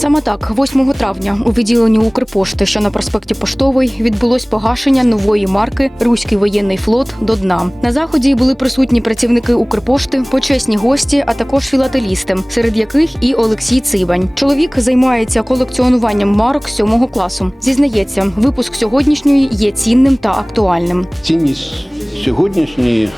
Саме так, 8 травня, у відділенні Укрпошти, що на проспекті Поштовий, відбулось погашення нової марки Руський воєнний флот до дна. На заході були присутні працівники Укрпошти, почесні гості, а також філателісти, серед яких і Олексій Цибань. Чоловік займається колекціонуванням марок сьомого класу. Зізнається, випуск сьогоднішньої є цінним та актуальним. Цінність сьогоднішньої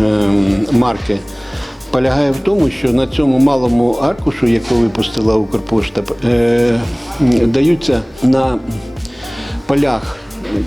ем, марки полягає в тому, що на цьому малому аркушу, яку випустила Укрпошта, е, даються на полях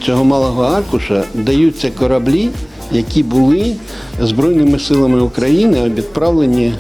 цього малого аркуша даються кораблі, які були Збройними силами України відправлені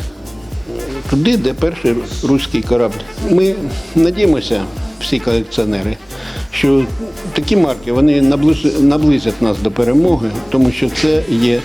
туди, де перший руський корабль. Ми надіємося, всі колекціонери, що такі марки вони наблизять нас до перемоги, тому що це є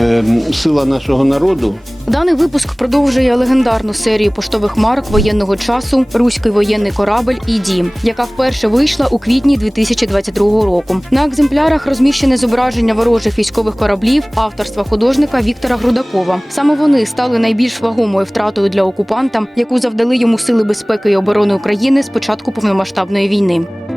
ем, сила нашого народу. Даний випуск продовжує легендарну серію поштових марок воєнного часу Руський воєнний корабель «Іді», яка вперше вийшла у квітні 2022 року. На екземплярах розміщене зображення ворожих військових кораблів авторства художника Віктора Грудакова. Саме вони стали найбільш вагомою втратою для окупанта, яку завдали йому сили безпеки і оборони України з початку повномасштабної війни.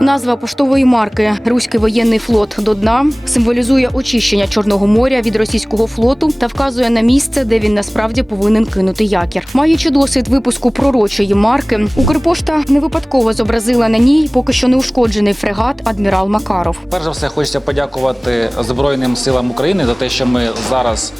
Назва поштової марки Руський воєнний флот до дна символізує очищення Чорного моря від російського флоту та вказує на місце, де він насправді повинен кинути якір. Маючи досвід випуску пророчої марки, Укрпошта не випадково зобразила на ній поки що неушкоджений фрегат Адмірал Макаров. Перш за все, хочеться подякувати Збройним силам України за те, що ми зараз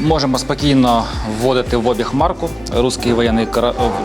можемо спокійно вводити в обіг марку Руський воєнний,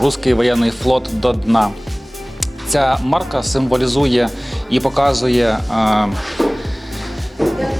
Руський воєнний флот до дна. Ця марка символізує і показує е,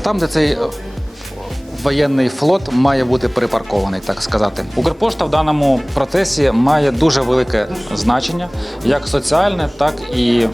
там, де цей воєнний флот має бути припаркований, так сказати. Укрпошта в даному процесі має дуже велике значення, як соціальне, так і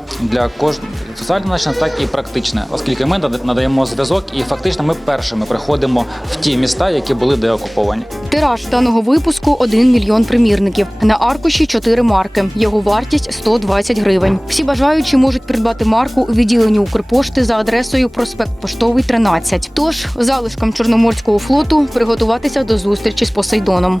для кожного соціальне значення, так і практичне, оскільки ми надаємо зв'язок, і фактично ми першими приходимо в ті міста, які були деокуповані. Тираж даного випуску 1 мільйон примірників. На аркуші 4 марки. Його вартість 120 гривень. Всі бажаючі можуть придбати марку у відділенні Укрпошти за адресою проспект Поштовий 13. Тож залишкам Чорноморського флоту приготуватися до зустрічі з Посейдоном.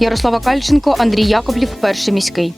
Ярослава Кальченко, Андрій Яковлів, перший міський.